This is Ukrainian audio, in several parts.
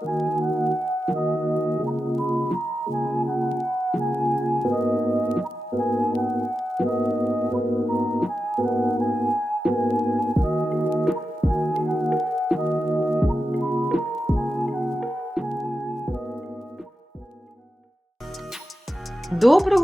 Доброго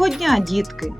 дня, дітки!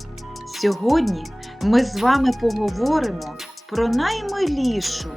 Сьогодні ми з вами поговоримо про наймилішу,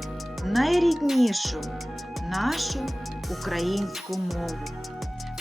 найріднішу нашу українську мову.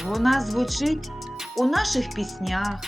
Вона звучить у наших піснях,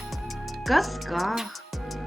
казках,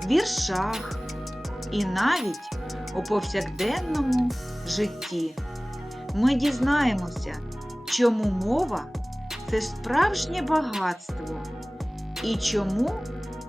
віршах і навіть у повсякденному житті. Ми дізнаємося, чому мова це справжнє багатство і чому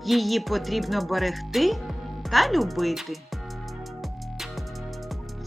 її потрібно берегти та любити.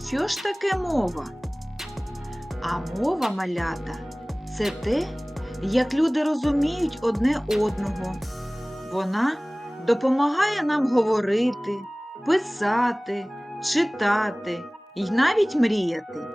Що ж таке мова? А мова малята це те, як люди розуміють одне одного. Вона допомагає нам говорити, писати, читати і навіть мріяти.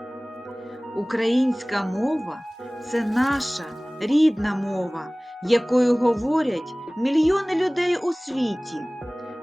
Українська мова це наша рідна мова, якою говорять мільйони людей у світі.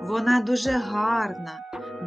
Вона дуже гарна,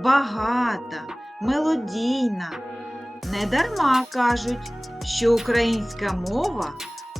багата, мелодійна. Недарма кажуть, що українська мова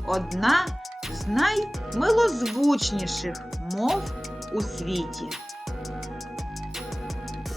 одна з наймилозвучніших мов у світі.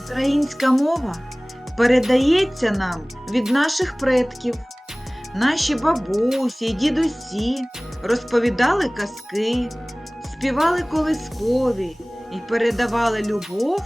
Українська мова передається нам від наших предків. Наші бабусі дідусі розповідали казки, співали колискові і передавали любов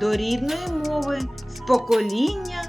до рідної мови з покоління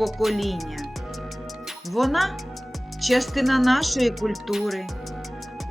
покоління. Вона частина нашої культури.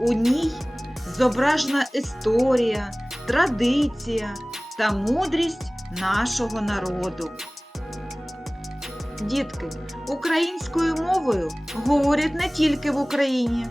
У ній зображена історія, традиція та мудрість нашого народу. Дітки, українською мовою говорять не тільки в Україні.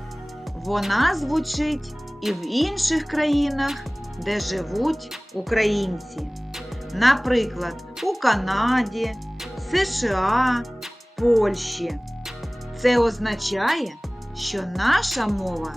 Вона звучить і в інших країнах, де живуть українці. Наприклад, у Канаді, США, Польщі. Це означає, що наша мова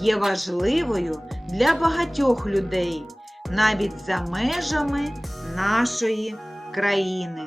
є важливою для багатьох людей навіть за межами нашої країни.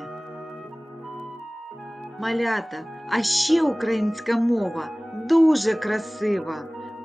Малята, а ще українська мова дуже красива.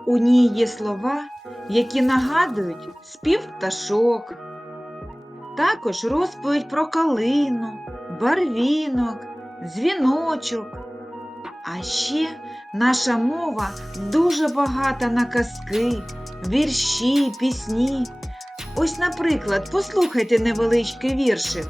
У ній є слова, які нагадують спів пташок. Також розповідь про калину, барвінок, дзвіночок. А ще наша мова дуже багата на казки, вірші, пісні. Ось, наприклад, послухайте невеличкий віршик.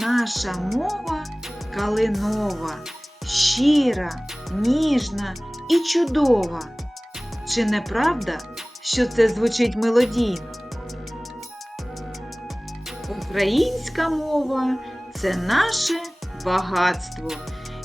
Наша мова калинова, щира, ніжна і чудова. Чи не правда, що це звучить мелодійно? Українська мова це наше багатство.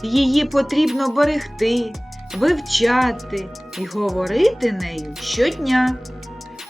Її потрібно берегти, вивчати і говорити нею щодня.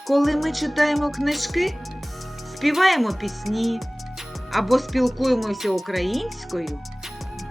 Коли ми читаємо книжки, співаємо пісні або спілкуємося українською,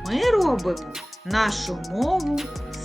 ми робимо нашу мову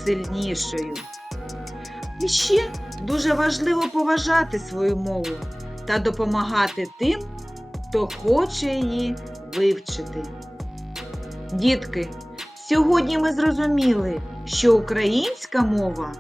сильнішою. І ще дуже важливо поважати свою мову та допомагати тим, хто хоче її вивчити. Дітки, сьогодні ми зрозуміли, що українська мова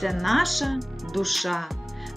це наша душа,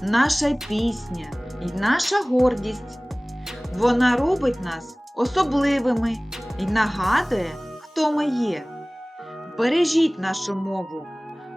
наша пісня і наша гордість. Вона робить нас особливими і нагадує, хто ми є. Бережіть нашу мову,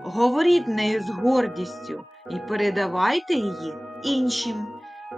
говоріть нею з гордістю і передавайте її іншим,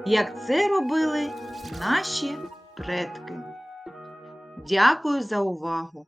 як це робили наші предки. Дякую за увагу!